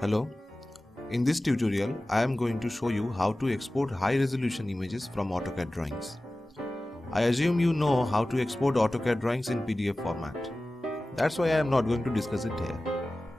Hello. In this tutorial, I am going to show you how to export high resolution images from AutoCAD drawings. I assume you know how to export AutoCAD drawings in PDF format. That's why I am not going to discuss it here.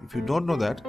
If you don't know that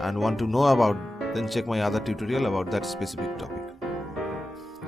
and want to know about then check my other tutorial about that specific topic.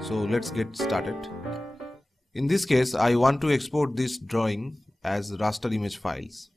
So let's get started. In this case, I want to export this drawing as raster image files,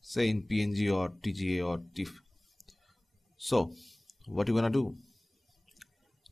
say in PNG or TGA or TIFF. So, what you gonna do?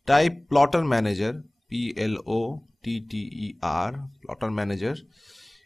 Type plotter manager P L O T T E R plotter manager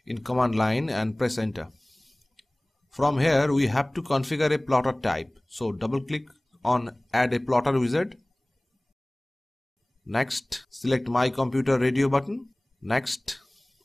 in command line and press enter. From here we have to configure a plotter type. So double click on add a plotter wizard. Next select my computer radio button. Next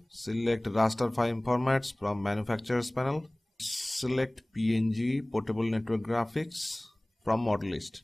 select raster file formats from manufacturers panel. Select PNG portable network graphics from model list.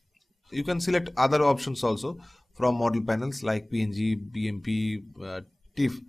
You can select other options also from model panels like PNG, BMP, uh, TIFF,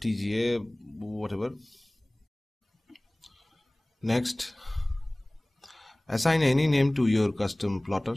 TGA, whatever. Next, assign any name to your custom plotter.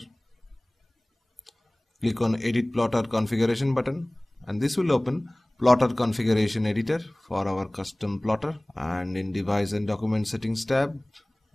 Click on Edit Plotter Configuration button and this will open Plotter Configuration Editor for our custom plotter and in Device and Document Settings tab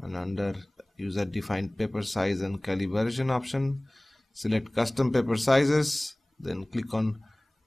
and under user defined paper size and calibration option. Select custom paper sizes then click on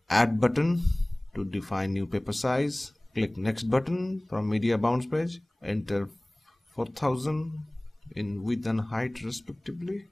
add button to define new paper size. Click next button from media bounds page. Enter 4000 in width and height respectively.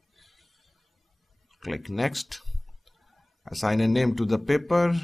Click next. Assign a name to the paper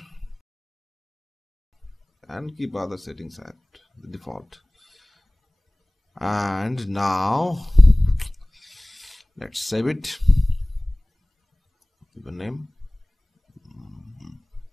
and keep other settings at the default. And now let's save it. Give a name. Mm-hmm.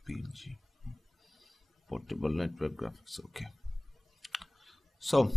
PNG portable network graphics okay. So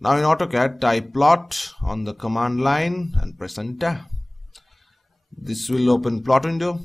now in AutoCAD type plot on the command line and press enter. This will open plot window.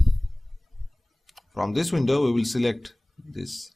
From this window we will select this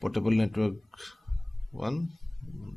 portable network one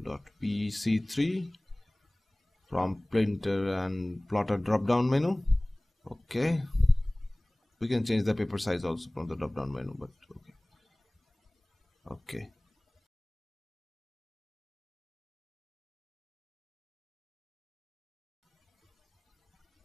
dot pc3 from printer and plotter drop down menu. Okay. We can change the paper size also from the drop down menu but okay. Okay.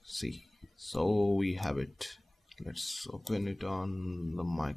See so we have it. Let's open it on the mic.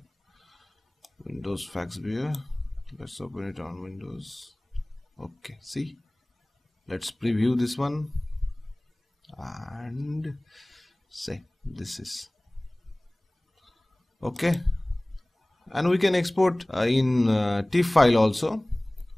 Windows fax viewer. Let's open it on windows. Okay see let's preview this one. And say this is. Okay. And we can export uh, in uh, TIFF file also.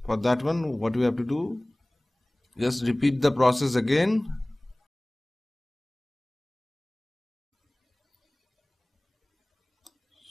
For that one what we have to do just repeat the process again.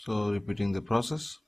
So repeating the process.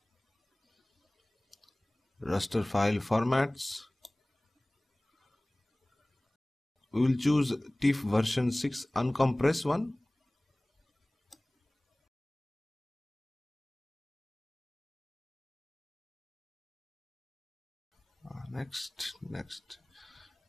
Raster file formats we will choose TIFF version 6 uncompressed one. Uh, next next.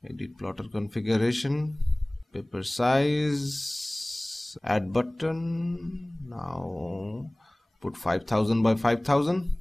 Edit plotter configuration. Paper size add button. Now put 5000 by 5000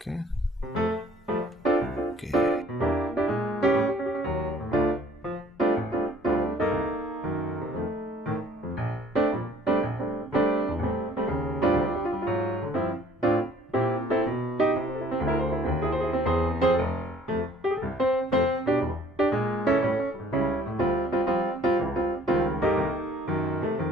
okay. I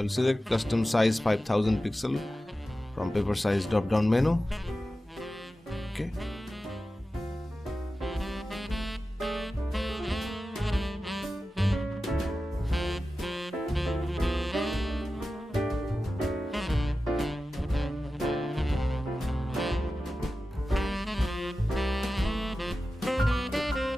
will select custom size 5000 pixel from paper size drop down menu. Okay.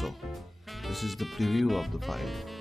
So this is the preview of the file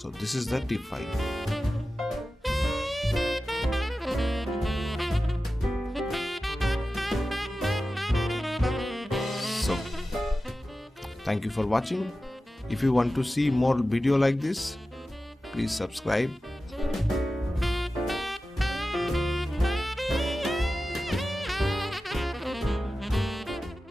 so this is the TIFF file so thank you for watching. If you want to see more video like this please subscribe